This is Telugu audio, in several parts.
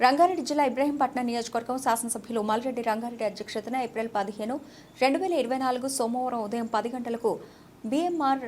రంగారెడ్డి జిల్లా ఇబ్రహీంపట్నం నియోజకవర్గం శాసనసభ్యులు మల్రెడ్డి రంగారెడ్డి అధ్యక్షతన ఏప్రిల్ పదిహేను రెండు వేల ఇరవై నాలుగు సోమవారం ఉదయం పది గంటలకు బీఎంఆర్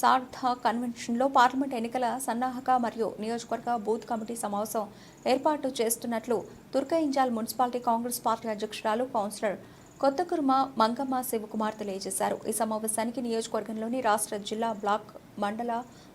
సార్థ కన్వెన్షన్లో పార్లమెంట్ ఎన్నికల సన్నాహక మరియు నియోజకవర్గ బూత్ కమిటీ సమావేశం ఏర్పాటు చేస్తున్నట్లు తుర్కయింజాల్ మున్సిపాలిటీ కాంగ్రెస్ పార్టీ అధ్యక్షురాలు కౌన్సిలర్ కొత్త కుర్మ మంగమ్మ శివకుమార్ తెలియజేశారు. ఈ సమావేశానికి నియోజకవర్గంలోని రాష్ట్ర జిల్లా బ్లాక్ మండల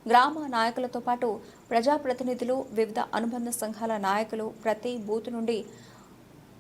గ్రామ నాయకులతో పాటు ప్రజాప్రతినిధులు వివిధ అనుబంధ సంఘాల నాయకులు ప్రతి బూత్ నుండి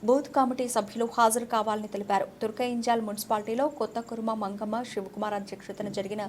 బూత్ కమిటీ సభ్యులు హాజరు కావాలని తెలిపారు. తుర్కయింజాల్ మున్సిపాలిటీలో కొత్త కుర్మ మంగమ్మ శివకుమార్ అధ్యక్షతన జరిగిన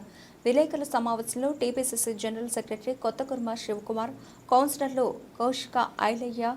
విలేకరుల సమావేశంలో టీపీసీసీ జనరల్ సెక్రటరీ కొత్త కుర్మ శివకుమార్ కౌన్సిలర్లు కౌశిక ఐలయ్య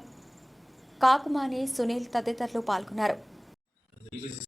కాకుమాని సునీల్ తదితరులు పాల్గొన్నారు.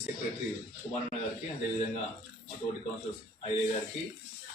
సెక్రటరీ కుమారన్న గారికి అదేవిధంగా మా తోటి కౌన్సిలర్ ఐలయ్య గారికి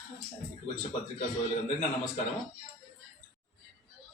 ఇక్కడికి వచ్చిన పత్రికా సోదరులందరికీ నా నమస్కారం.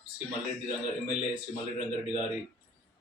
శ్రీ మల్రెడ్డి రంగ ఎమ్మెల్యే శ్రీ మల్రెడ్డి రంగారెడ్డి గారి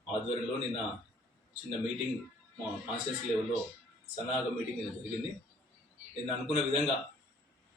ఆధ్వర్యంలో నిన్న చిన్న మీటింగ్ మా కాన్స్టిట్యూన్సీ లెవెల్లో సన్నాహక మీటింగ్ నిన్న జరిగింది. నిన్న అనుకున్న విధంగా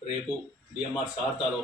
రేపు డిఎంఆర్ సార్తాలో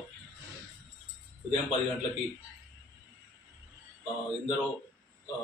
ఉదయం పది గంటలకి ఎందరో ఆ,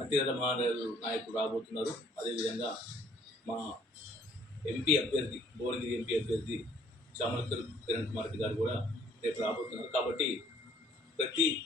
అతిరథ మహారాజు నాయకుడు రాబోతున్నారు. అదేవిధంగా మా ఎంపీ అభ్యర్థి భువనగిరి ఎంపీ అభ్యర్థి శ్యామలకర్ కిరణ్ కుమార్ రెడ్డి గారు కూడా రేపు రాబోతున్నారు. కాబట్టి ప్రతి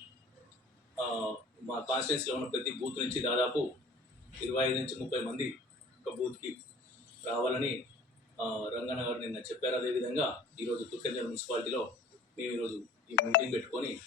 మా కాన్స్టిట్యున్సీలో ఉన్న ప్రతి బూత్ నుంచి దాదాపు ఇరవై ఐదు నుంచి ముప్పై మంది ఒక బూత్కి రావాలని రంగన్న గారు నిన్న చెప్పారు. అదేవిధంగా ఈరోజు తుర్కంజల్ మున్సిపాలిటీలో మేము ఈరోజు ఈ మీటింగ్ పెట్టుకొని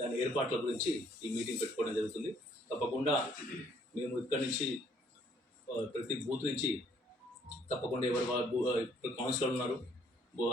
దాని ఏర్పాట్ల గురించి ఈ మీటింగ్ పెట్టుకోవడం జరుగుతుంది. తప్పకుండా మేము ఇక్కడి నుంచి ప్రతి బూత్ నుంచి తప్పకుండా ఎవరు వా- కౌన్సిలర్ ఉన్నారు.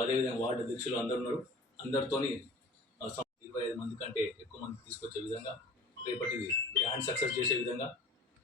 అదేవిధంగా వార్డు అధ్యక్షులు అందరు ఉన్నారు. అందరితోని ఇరవై ఐదు మంది కంటే ఎక్కువ మంది తీసుకొచ్చే విధంగా రేపటిది గ్రాండ్ సక్సెస్ చేసే విధంగా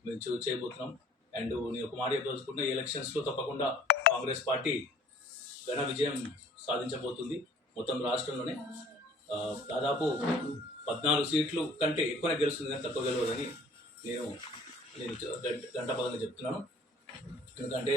మేము చూ చేయబోతున్నాం. అండ్ నేను ఒక మాట చెప్పదలుచుకుంటే ఎలక్షన్స్లో తప్పకుండా కాంగ్రెస్ పార్టీ ఘన విజయం సాధించబోతుంది. మొత్తం రాష్ట్రంలోనే దాదాపు పద్నాలుగు సీట్లు కంటే ఎక్కువనే గెలుస్తుంది కానీ తక్కువ గెలవదని నేను నేను గంట పదంగా చెప్తున్నాను. ఎందుకంటే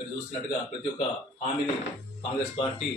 మీరు చూస్తున్నట్టుగా ప్రతి ఒక్క హామీని కాంగ్రెస్ పార్టీ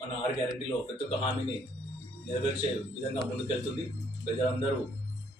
మన ఆరు గ్యారంటీలో ప్రతి ఒక్క హామీని నెరవేర్చే విధంగా ముందుకెళ్తుంది. ప్రజలందరూ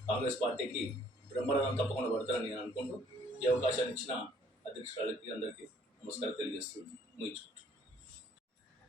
కాంగ్రెస్ పార్టీకి బ్రహ్మరథం తప్పకుండా పడతారని నేను అనుకుంటూ ఈ అవకాశాన్ని ఇచ్చిన అధ్యక్షురాలకి అందరికీ నమస్కారం తెలియజేస్తూ ముగించుకుంటున్నాను.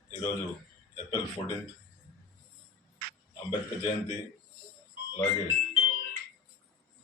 ఈరోజు ఏప్రిల్ ఫోర్టీన్త్ అంబేద్కర్ జయంతి అలాగే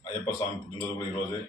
అయ్యప్ప స్వామి పుట్టినరోజు కూడా ఈరోజే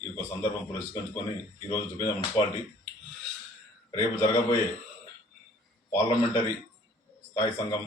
ఈ యొక్క సందర్భం పురస్కరించుకొని ఈరోజు దుర్గజ మున్సిపాలిటీ రేపు జరగబోయే పార్లమెంటరీ స్థాయి సంఘం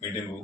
మీటింగు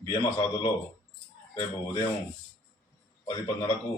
భీమా సాధులో రేపు ఉదయం పది పదిన్నరకు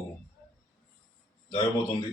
జరగబోతుంది.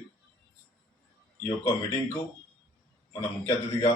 ఈ యొక్క మీటింగ్కు మన ముఖ్య అతిథిగా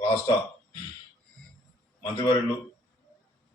రాష్ట్ర మంత్రివర్యులు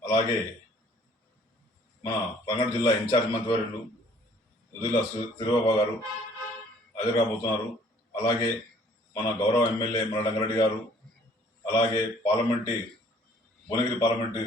అలాగే మన రంగారెడ్డి జిల్లా ఇన్ఛార్జ్ మంత్రివర్యులు ఉదిల తిరుబాబా గారు హాజరు కాబోతున్నారు అలాగే మన గౌరవ ఎమ్మెల్యే మన రంగారెడ్డి గారు అలాగే పార్లమెంటరీ భువనగిరి పార్లమెంటరీ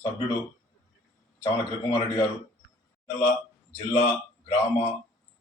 సభ్యుడు చామల కిరకుమార్ రెడ్డి గారు జిల్లా జిల్లా గ్రామ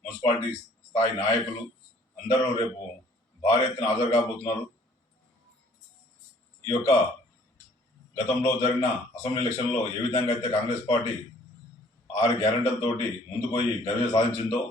మున్సిపాలిటీ స్థాయి నాయకులు అందరూ రేపు భారీ ఎత్తున హాజరు కాబోతున్నారు. ఈ యొక్క గతంలో జరిగిన అసెంబ్లీ ఎలక్షన్లో ఏ విధంగా అయితే కాంగ్రెస్ పార్టీ ఆరు గ్యారెంటర్లతో ముందుకు పోయి సాధించిందో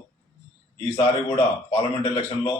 ఈసారి కూడా పార్లమెంట్ ఎలక్షన్లో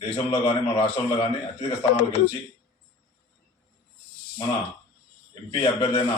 దేశంలో కానీ మన రాష్ట్రంలో కానీ అత్యధిక స్థానాలు గెలిచి మన ఎంపీ అభ్యర్థి అయిన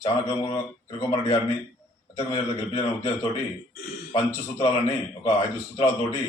చాణక్య కిరకుమారెడ్డి గారిని అత్యధిక మెజార్టీతో గెలిపించిన ఉద్దేశంతో పంచ సూత్రాలని ఒక ఐదు సూత్రాలతోటి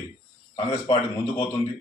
కాంగ్రెస్ పార్టీ ముందుకు పోతుంది.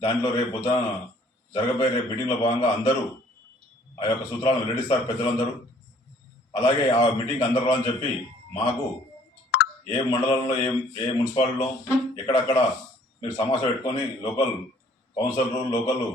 దాంట్లో రేపు పొద్దున జరగబోయే రేపు మీటింగ్లో భాగంగా అందరూ ఆ యొక్క సూత్రాలను వెల్లడిస్తారు పెద్దలందరూ. అలాగే ఆ మీటింగ్ అందరూ అని చెప్పి మాకు ఏ మండలంలో ఏ ఏ మున్సిపాలిటీలో ఎక్కడక్కడ మీరు సమావేశం పెట్టుకొని లోకల్ కౌన్సిలర్లు లోకల్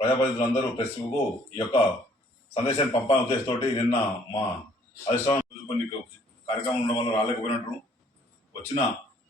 ప్రజాప్రతినిధులందరూ ప్రెస్కు ఈ యొక్క సందేశాన్ని పంపాలని ఉద్దేశంతో నిన్న మా అధిష్టానం కొన్ని కార్యక్రమం ఉండడం వల్ల రాలేకపోయినట్టు వచ్చిన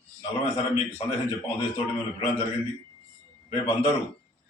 నలభై సరే మీకు సందేశం చెప్పాం ఉద్దేశంతో మేము పిలవడం జరిగింది. రేపు అందరూ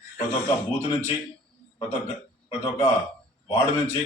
ప్రతి ఒక్క బూత్ నుంచి ప్రతి ఒక్క ప్రతి ఒక్క వార్డు నుంచి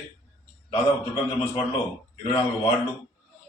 దాదాపు దుర్గం మున్సిపాలిటీలో ఇరవై నాలుగు వార్డులు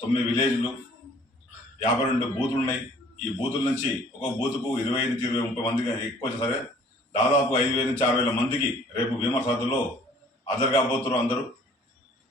తొమ్మిది విలేజ్లు యాభై రెండు బూతులు ఉన్నాయి ఈ బూతుల నుంచి ఒక బూత్కు ఇరవై నుంచి ఇరవై ముప్పై మందికి ఎక్కువ సరే దాదాపు ఐదు వేల నుంచి ఆరు వేల మందికి రేపు భీమా సభలో హాజరు కాబోతున్నారు అందరూ.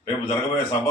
రేపు జరగబోయే సభ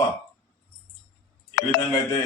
ఏ విధంగా అయితే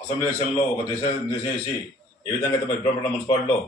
అసెంబ్లీ ఎలక్షన్లో ఒక దిశ దిశ చేసి ఏ విధంగా అయితే ఇబ్బంది మున్సిపాలిటీలో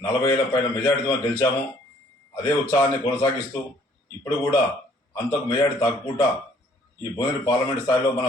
నలభై వేల పైన మెజారిటీతో గెలిచామో అదే ఉత్సాహాన్ని కొనసాగిస్తూ ఇప్పుడు కూడా అంతకు మెజార్టీ తగ్గుకుంటా ఈ భువనగిరి పార్లమెంట్ స్థాయిలో మన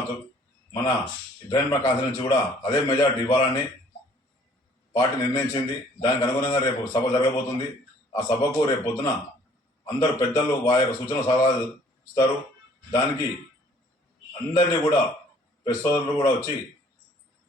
మన ఇబ్రాహిం కాన్సర్ నుంచి కూడా అదే మెజార్టీ ఇవ్వాలని పార్టీ నిర్ణయించింది. దానికి అనుగుణంగా రేపు సభ జరగబోతుంది. ఆ సభకు రేపు పొద్దున అందరు పెద్దలు వారి యొక్క సూచన సలహాలు ఇస్తారు దానికి అందరినీ కూడా ప్రెస్ కూడా వచ్చి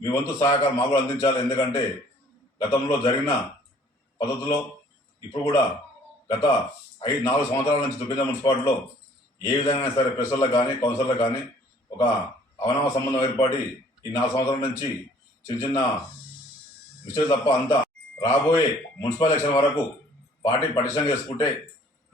మీ వంతు సహకారం మాకు అందించాలి. ఎందుకంటే గతంలో జరిగిన పద్ధతిలో ఇప్పుడు కూడా గత ఐదు నాలుగు సంవత్సరాల నుంచి దుర్గంజ మున్సిపాలిటీలో ఏ విధంగా సరే ప్రెషర్లకు కానీ కౌన్సిలర్లకు కానీ ఒక అవనవ సంబంధం ఏర్పడి ఈ నాలుగు సంవత్సరాల నుంచి చిన్న చిన్న విషయాలు తప్ప అంతా రాబోయే మున్సిపల్ ఎలక్షన్ వరకు పార్టీ పటిష్టం చేసుకుంటే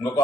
ఇంకొక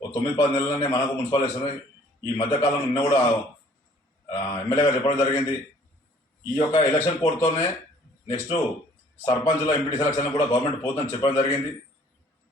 తొమ్మిది పది నెలలనే మనకు మున్సిపల్ ఎలక్షన్ ఈ మధ్యకాలం నిన్న కూడా ఎమ్మెల్యేగా చెప్పడం జరిగింది. ఈ యొక్క ఎలక్షన్ కోడ్తోనే నెక్స్ట్ సర్పంచ్ల ఎంపీటీ సెలక్షన్ కూడా గవర్నమెంట్ పోతుందని చెప్పడం జరిగింది.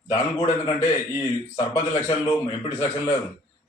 దానికి కూడా ఎందుకంటే ఈ సర్పంచ్ ఎలక్షన్లు ఎంపీటీ సెలక్షన్లు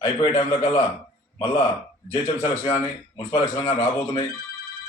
అయిపోయే టైంలో కల్లా మళ్ళా జేహెచ్ఎం సెలక్షన్ కానీ మున్సిపల్ ఎలక్షన్ కానీ రాబోతున్నాయి.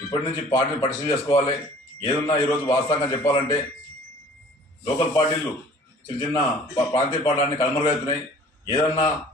ఇప్పటి నుంచి పార్టీని పటిష్టం చేసుకోవాలి. ఏదున్నా ఈరోజు వాస్తవంగా చెప్పాలంటే లోకల్ పార్టీలు చిన్న చిన్న ప్రాంతీయ పార్టీలన్నీ కనుమరుగవుతున్నాయి ఏదన్నా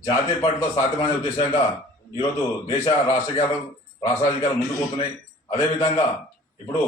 జాతీయ పార్టీతో సాధ్యమనే ఉద్దేశంగా ఈరోజు దేశ రాష్ట్రీయాలు రాష్ట్ర రాజకీయాలు ముందుకు పోతున్నాయి. అదేవిధంగా ఇప్పుడు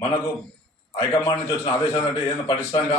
మనకు హైకమాండ్ నుంచి వచ్చిన ఆదేశాలు అంటే ఏదైనా పటిష్టంగా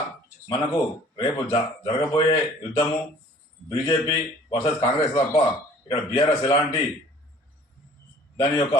మనకు రేపు జ- జరగబోయే యుద్ధము బీజేపీ వర్సెస్ కాంగ్రెస్ తప్ప ఇక్కడ బీఆర్ఎస్ ఎలాంటి దాని యొక్క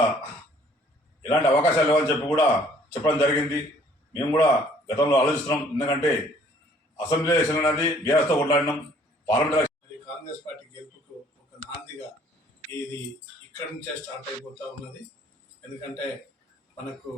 ఎలాంటి అవకాశాలు లేవని చెప్పి కూడా చెప్పడం జరిగింది. మేము కూడా గతంలో ఆలోచిస్తున్నాం. ఎందుకంటే అసెంబ్లీ ఎలక్షన్ అనేది బీఆర్ఎస్తో కొట్లాడినాం. పార్లమెంట్ ఎలక్షన్ కాంగ్రెస్ పార్టీ గెలుపుకు ఒక నాందిగా ఇది ఇక్కడి నుంచే స్టార్ట్ అయిపోతూ ఉన్నది. ఎందుకంటే మనకు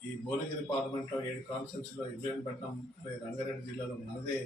ఈ భువనగిరి పార్లమెంట్లో ఏడు కాన్ఫరెన్స్లో ఇబ్రహీంపట్నం అనే రంగారెడ్డి జిల్లాలో మనదే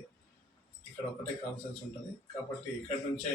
ఇక్కడ ఒకటే కాన్ఫరెన్స్ ఉంటుంది. కాబట్టి ఇక్కడి నుంచే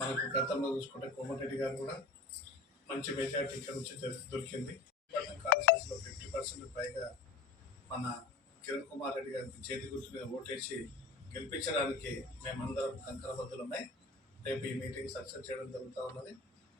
మనకు గతంలో చూసుకుంటే కోమటిరెడ్డి గారు కూడా మంచి మెజార్టీ ఇక్కడ నుంచి దొరికింది. పట్నం కాన్ఫరెన్స్లో ఫిఫ్టీ పర్సెంట్ పైగా మన కిరణ్ కుమార్ రెడ్డి గారికి చేతి గుర్తు మీద ఓటేసి గెలిపించడానికి మేమందరం కంకరబద్దులమై రేపు ఈ మీటింగ్ సక్సెస్ చేయడం జరుగుతూ ఉన్నది.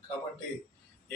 కాబట్టి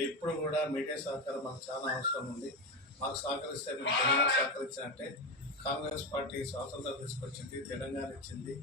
ఎప్పుడు కూడా మీడియా సహకారం మాకు చాలా అవసరం ఉంది. మాకు సహకరిస్తే మేము తెలంగాణ సహకరించినట్టే కాంగ్రెస్ పార్టీ స్వాతంత్రం తీసుకొచ్చింది తెలంగాణ ఇచ్చింది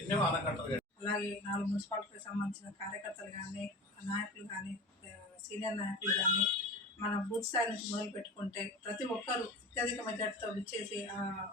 ఎన్నో ఆనకట్టలు అలాగే నాలుగు మున్సిపాలిటీకి సంబంధించిన కార్యకర్తలు కానీ నాయకులు కానీ సీనియర్ నాయకులు కానీ మన బూత్ స్థాయి నుంచి మొదలు పెట్టుకుంటే ప్రతి ఒక్కరు అత్యధిక మెజార్టీతో విచ్చేసి ఆ-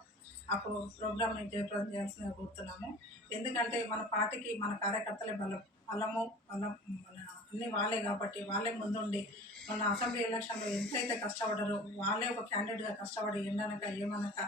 ఆ ప్రోగ్రామ్ని జయప్రదం చేయాల్సిందిగా కోరుతున్నాము. ఎందుకంటే మన పార్టీకి మన కార్యకర్తలే బలం. బలము బలం మన అన్ని వాళ్ళే కాబట్టి వాళ్ళే ముందుండి మన అసెంబ్లీ ఎలక్షన్లో ఎంతైతే కష్టపడరో వాళ్ళే ఒక క్యాండిడేట్గా కష్టపడి ఎండనక ఏమనక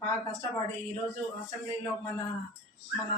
బాగా కష్టపడి ఈరోజు అసెంబ్లీలో మన మన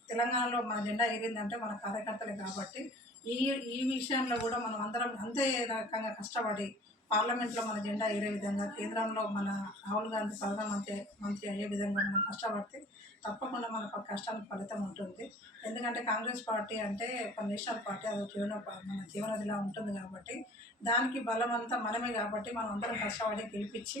తెలంగాణలో మన జెండా ఎగిరిందంటే మన కార్యకర్తలే కాబట్టి ఈ ఈ విషయంలో కూడా మనం అందరం అంతే రకంగా కష్టపడి పార్లమెంట్లో మన జెండా ఎగిరే విధంగా కేంద్రంలో మన రాహుల్ గాంధీ ప్రధానమంత్రి మంత్రి అయ్యే విధంగా మనం కష్టపడితే తప్పకుండా మనకు కష్టానికి ఫలితం ఉంటుంది. ఎందుకంటే కాంగ్రెస్ పార్టీ అంటే ఒక నేషనల్ పార్టీ అది జీవన మన జీవనదిలా ఉంటుంది కాబట్టి దానికి బలం అంతా మనమే కాబట్టి మనం అందరం కష్టపడి గెలిపించి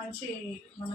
మంచి మన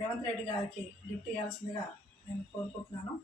రేవంత్ రెడ్డి గారికి గిఫ్ట్ ఇవ్వాల్సిందిగా నేను కోరుకుంటున్నాను.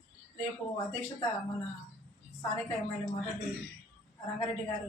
రేపు అధ్యక్షత మన స్థానిక ఎమ్మెల్యే మొదటి రంగారెడ్డి గారు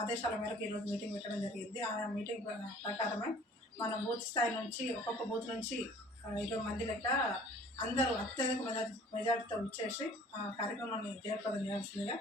ఆదేశాల మేరకు ఈరోజు మీటింగ్ పెట్టడం జరిగింది. ఆ మీటింగ్ ప్రకారమే మన బూత్ స్థాయి నుంచి ఒక్కొక్క బూత్ నుంచి ఇరవై మంది లెక్క అందరూ అత్యధిక మెజార్టీ మెజార్టీతో వచ్చేసి ఆ కార్యక్రమాన్ని జయప్రదం చేయాల్సిందిగా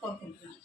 కోరుకుంటున్నాను.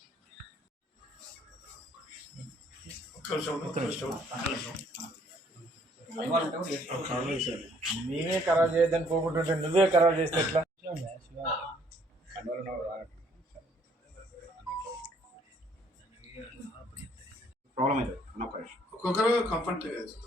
ఒక్క నిమిషం. మేమే ఖరాబ్ చేయొద్దని పోగొట్టుంటే నువ్వే ఖరాబ్ చేస్తే ఎట్లా? ప్రాబ్లం అవుతుంది ఒక్కొక్కరు కంఫర్ట్ నిమిషం